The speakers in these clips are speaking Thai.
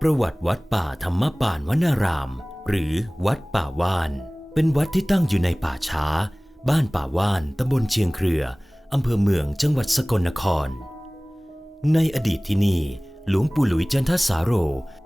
ประวัติวัดป่าธรรมป่านวนาราม หรือวัดป่าว่าน เป็นวัดที่ตั้งอยู่ในป่าช้า บ้านป่าว่านตำบลเชียงเครือ อำเภอเมืองจังหวัดสกลนคร ในอดีตที่นี่ หลวงปู่หลุยจันทสาโร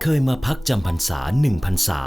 เคยมาพักจำพรรษาหนึ่งพรรษา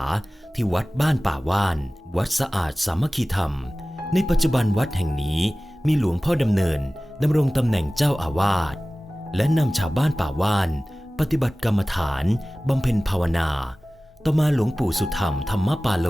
ที่วัดบ้านป่าว่าน วัดสะอาดสามัคคีธรรม ในปัจจุบันวัดแห่งนี้มีหลวงพ่อดำเนินดำรงตำแหน่งเจ้าอาวาสและนำชาวบ้านป่าว่าน ปฏิบัติกรรมฐาน บำเพ็ญภาวนา ต่อมาหลวงปู่สุธรรมธรรมปาโล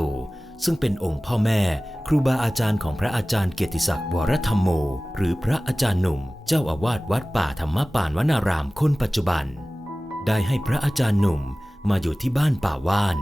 ซึ่งเป็นองค์พ่อแม่ ครูบาอาจารย์ของพระอาจารย์เกียรติศักดิ์วรธรรมโม หรือพระอาจารย์หนุ่ม เจ้าอาวาสวัดป่าธรรมปานวนารามคนปัจจุบัน ได้ให้พระอาจารย์หนุ่มมาอยู่ที่บ้านป่าว่าน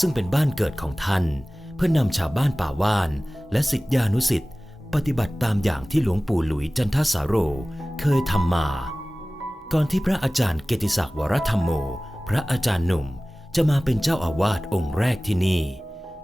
ซึ่งเป็นบ้านเกิดของท่าน เพื่อนำชาวบ้านป่าว่าน และศิษยานุศิษย์ปฏิบัติตามอย่างที่หลวงปู่หลุยจันทสาโร เคยทำมา ก่อนที่พระอาจารย์เกติศักดิ์วรธรรมโม พระอาจารย์หนุ่มจะมาเป็นเจ้าอาวาสองค์แรกที่นี่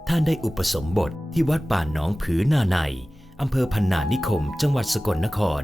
ท่านได้อุปสมบทที่วัดป่าหนองผือนาในอำเภอพันนานิคม จังหวัดสกลนคร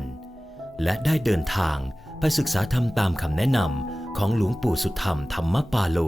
และได้เดินทางไปศึกษาธรรมตามคำแนะนำของหลวงปู่สุธรรมธรรมปาโล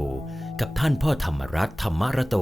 กับท่านพ่อธรรมรัตนธรรมระโต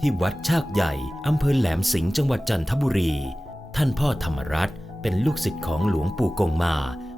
ที่วัดชากใหญ่อำเภอแหลมสิงห์จังหวัดจันทบุรี ท่านพ่อธรรมรัตนเป็นลูกศิษย์ของหลวงปู่กงมา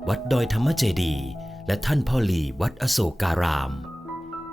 วัดดอยธรรมเจดี และท่านพ่อหลีวัดอโศการาม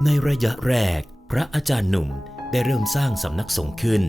ในระยะแรก พระอาจารย์หนุ่มได้เริ่มสร้างสำนักสงฆ์ขึ้น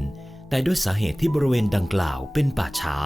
แต่ด้วยสาเหตุที่บริเวณดังกล่าวเป็นป่าช้า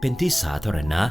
เป็นที่สาธารณะ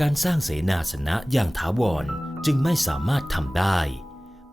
การสร้างเสนาสนะอย่างถาวรจึงไม่สามารถทำได้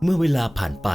เมื่อเวลาผ่านไป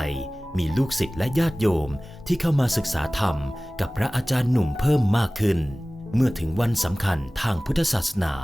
มีลูกศิษย์และญาติโยมที่เข้ามาศึกษาธรรมกับพระอาจารย์หนุ่มเพิ่มมากขึ้น เมื่อถึงวันสำคัญทางพุทธศาสนา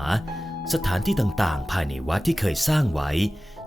สถานที่ต่างๆ ภายในวัดที่เคยสร้างไว้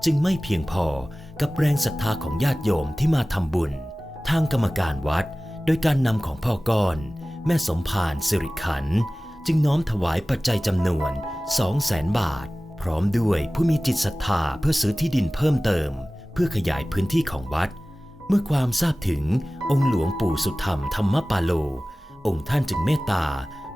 จึงไม่เพียงพอกับแรงศรัทธาของญาติโยมที่มาทำบุญ ทางกรรมการวัด โดยการนำของพ่อก้อน แม่สมภารสิริขัน จึงน้อมถวายปัจจัยจำนวน 2 0 0แสนบาท พร้อมด้วยผู้มีจิตศรัทธาเพื่อซื้อที่ดินเพิ่มเติม เพื่อขยายพื้นที่ของวัด เมื่อความทราบถึงองค์หลวงปู่สุธรรมธรรมปาโล องค์ท่านจึงเมตตา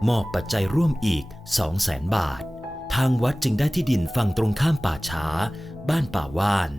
มอบปัจจัยร่วมอีก 2 0 0แสนบาท ทางวัดจึงได้ที่ดินฝั่งตรงข้ามป่าช้า บ้านป่าว่าน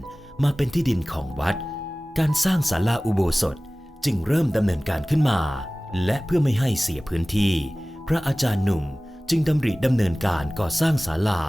มาเป็นที่ดินของวัด การสร้างศาลาอุโบสถจึงเริ่มดำเนินการขึ้นมา และเพื่อไม่ให้เสียพื้นที่ พระอาจารย์หนุ่มจึงดำริดำเนินการก่อสร้างศาลา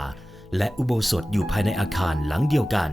และอุโบสถอยู่ภายในอาคารหลังเดียวกัน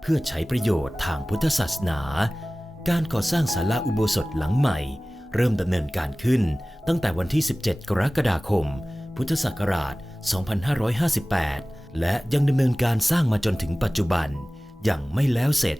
เพื่อใช้ประโยชน์ทางพุทธศาสนา การก่อสร้างศาลาอุโบสถหลังใหม่ เริ่มดำเนินการขึ้น ตั้งแต่วันที่ 17 กรกฎาคม พุทธศักราช 2558 และยังดำเนินการสร้างมาจนถึงปัจจุบันยังไม่แล้วเสร็จ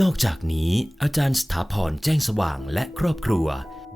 นอกจากนี้อาจารย์สถาพรแจ้งสว่างและครอบครัว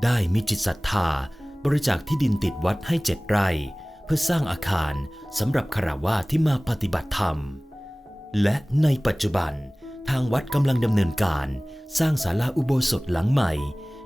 ได้มีจิตศรัทธา บริจาคที่ดินติดวัดให้เจ็ดไร่ เพื่อสร้างอาคารสำหรับคารวาที่มาปฏิบัติธรรม และในปัจจุบันทางวัดกำลังดำเนินการสร้างศาลาอุโบสถหลังใหม่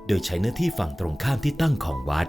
โดยใช้เนื้อที่ฝั่งตรงข้ามที่ตั้งของวัด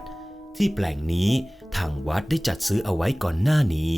ที่แปลงนี้ทางวัดได้จัดซื้อเอาไว้ก่อนหน้านี้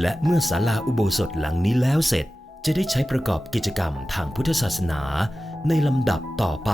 และเมื่อศาลาอุโบสถหลังนี้แล้วเสร็จ จะได้ใช้ประกอบกิจกรรมทางพุทธศาสนาในลำดับต่อไป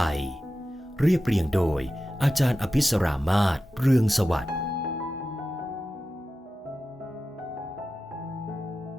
เรียบเรียงโดยอาจารย์อภิสรามาศเรืองสวัสดิ์